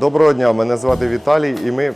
Доброго дня, мене звати Віталій і ми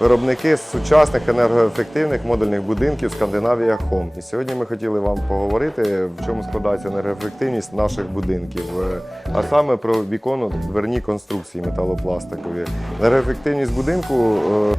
виробники сучасних енергоефективних модульних будинків Скандинавія Хом. І сьогодні ми хотіли вам поговорити, в чому складається енергоефективність наших будинків, Е, а саме про вікону дверні конструкції металопластикові. Енергоефективність будинку е,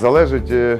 залежить е,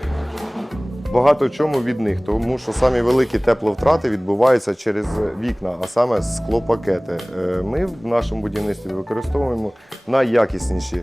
багато чому від них, тому що самі великі тепловтрати відбуваються через вікна, а саме склопакети. Е, Ми в нашому будівництві використовуємо найякісніші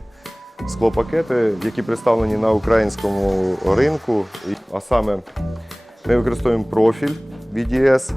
склопакети, які представлені на українському ринку. А саме ми використовуємо профіль VDS,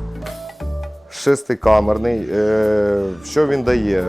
шестикамерний. Е, Що він дає? Е,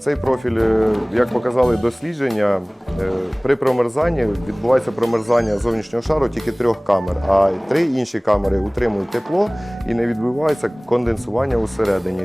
Цей профіль, е, як показали дослідження, при промерзанні відбувається промерзання зовнішнього шару тільки трьох камер, а три інші камери утримують тепло і не відбувається конденсування усередині,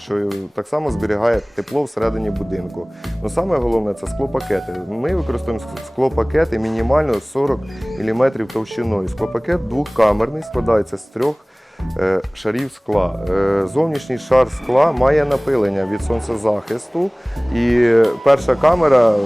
що так само зберігає тепло всередині будинку. Ну саме головне це склопакети. Ми використовуємо склопакети мінімально 40 мм товщиною. Склопакет двохкамерний складається з трьох шарів скла. Е, Зовнішній шар скла має напилення від сонцезахисту, і перша камера е,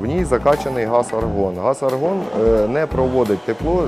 в ній закачаний газ аргон. Газ аргон е, не проводить тепло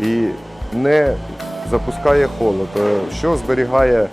і не запускає холод, е, що зберігає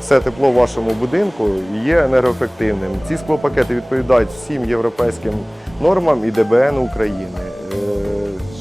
все тепло в вашому будинку і є енергоефективним. Ці склопакети відповідають всім європейським нормам і ДБН України. Е,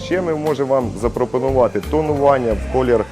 Ще ми можемо вам запропонувати тонування в колір е,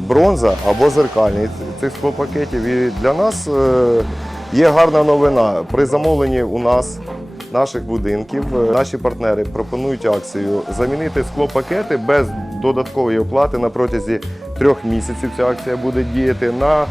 бронза або зеркальний цих склопакетів. І для нас е, є гарна новина. При замовленні у нас наших будинків е, наші партнери пропонують акцію замінити склопакети без додаткової оплати на протязі трьох місяців. Ця акція буде діяти на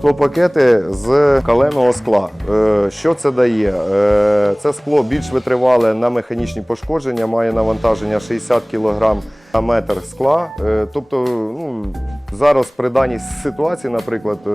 Склопакети з каленого скла. Е, Що це дає? Е, Це скло більш витривале на механічні пошкодження, має навантаження 60 кг на метр скла. Е, Тобто, ну, зараз при даній ситуації, наприклад, е,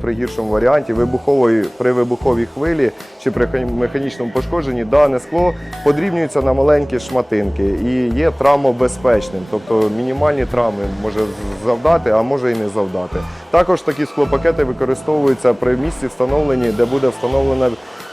при гіршому варіанті вибухової, при вибуховій хвилі чи при механічному пошкодженні дане скло подрібнюється на маленькі шматинки і є травмобезпечним, тобто мінімальні травми може завдати, а може і не завдати. Також такі склопакети використовуються при місці встановленні, де буде встановлена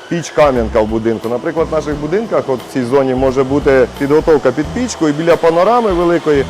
піч кам'янка в будинку. Наприклад, в наших будинках, от в цій зоні може бути підготовка під пічку, і біля панорами великої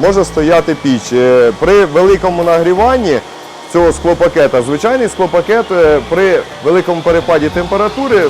може стояти піч. Е, При великому нагріванні цього склопакета, звичайний склопакет е, при великому перепаді температури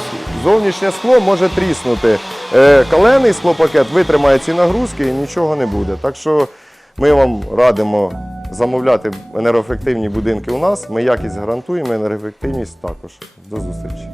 зовнішнє скло може тріснути. Е, Калений склопакет витримає ці нагрузки і нічого не буде. Так що ми вам радимо замовляти енергоефективні будинки у нас. Ми якість гарантуємо, енергоефективність також. До зустрічі.